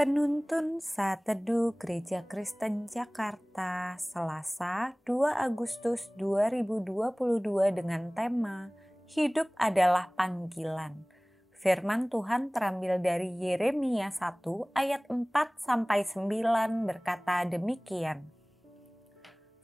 Penuntun Saat Teduh Gereja Kristen Jakarta Selasa 2 Agustus 2022 dengan tema Hidup adalah panggilan. Firman Tuhan terambil dari Yeremia 1 ayat 4 sampai 9 berkata demikian.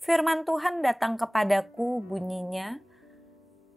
Firman Tuhan datang kepadaku bunyinya,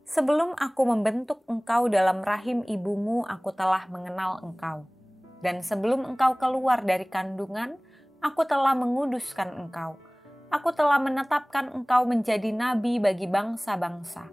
Sebelum aku membentuk engkau dalam rahim ibumu, aku telah mengenal engkau dan sebelum engkau keluar dari kandungan, aku telah menguduskan engkau. Aku telah menetapkan engkau menjadi nabi bagi bangsa-bangsa.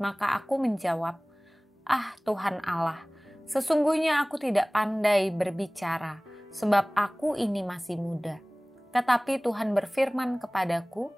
Maka aku menjawab, Ah Tuhan Allah, sesungguhnya aku tidak pandai berbicara, sebab aku ini masih muda. Tetapi Tuhan berfirman kepadaku,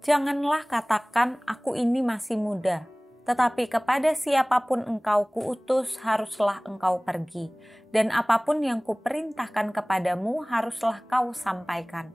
Janganlah katakan aku ini masih muda, tetapi kepada siapa pun engkau kuutus haruslah engkau pergi, dan apa pun yang kuperintahkan kepadamu haruslah kau sampaikan.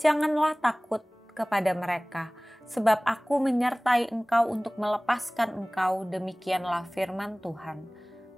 Janganlah takut kepada mereka, sebab aku menyertai engkau untuk melepaskan engkau, demikianlah firman Tuhan.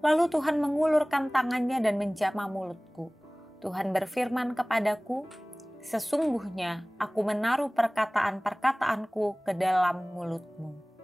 Lalu Tuhan mengulurkan tangannya dan menjamah mulutku. Tuhan berfirman kepadaku, Sesungguhnya aku menaruh perkataan-perkataanku ke dalam mulutmu.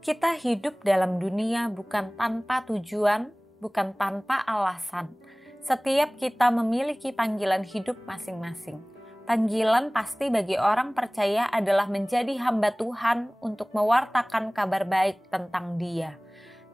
Kita hidup dalam dunia bukan tanpa tujuan, bukan tanpa alasan. Setiap kita memiliki panggilan hidup masing-masing. Panggilan pasti bagi orang percaya adalah menjadi hamba Tuhan untuk mewartakan kabar baik tentang Dia.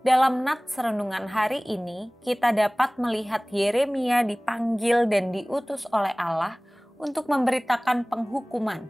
Dalam nats renungan hari ini, kita dapat melihat Yeremia dipanggil dan diutus oleh Allah untuk memberitakan penghukuman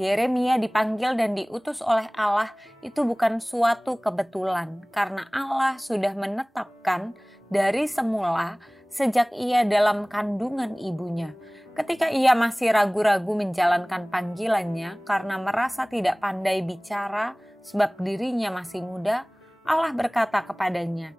Yeremia dipanggil dan diutus oleh Allah itu bukan suatu kebetulan, karena Allah sudah menetapkan dari semula sejak ia dalam kandungan ibunya. Ketika ia masih ragu-ragu menjalankan panggilannya karena merasa tidak pandai bicara, sebab dirinya masih muda, Allah berkata kepadanya,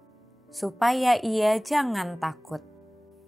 "Supaya ia jangan takut."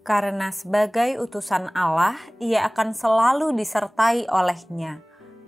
Karena sebagai utusan Allah, ia akan selalu disertai olehnya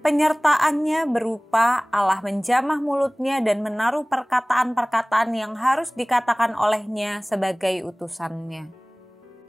Penyertaannya berupa Allah menjamah mulutnya dan menaruh perkataan-perkataan yang harus dikatakan olehnya sebagai utusannya.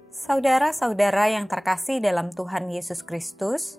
Saudara-saudara yang terkasih dalam Tuhan Yesus Kristus,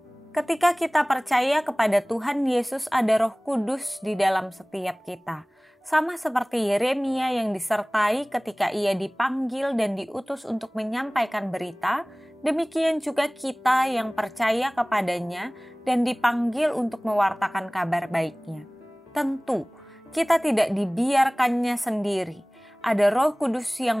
ketika kita percaya kepada Tuhan Yesus ada Roh Kudus di dalam setiap kita, sama seperti Yeremia yang disertai ketika ia dipanggil dan diutus untuk menyampaikan berita, demikian juga kita yang percaya kepadanya dan dipanggil untuk mewartakan kabar baiknya. Tentu, kita tidak dibiarkannya sendiri. Ada Roh Kudus yang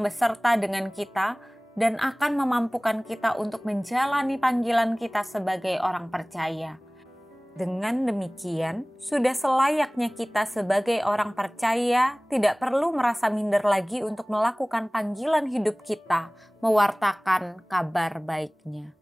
beserta dengan kita dan akan memampukan kita untuk menjalani panggilan kita sebagai orang percaya. Dengan demikian, sudah selayaknya kita sebagai orang percaya tidak perlu merasa minder lagi untuk melakukan panggilan hidup kita, mewartakan kabar baiknya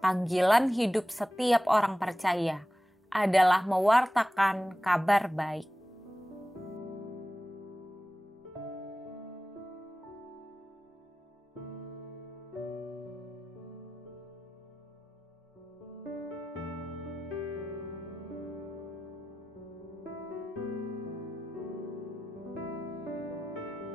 panggilan hidup setiap orang percaya adalah mewartakan kabar baik.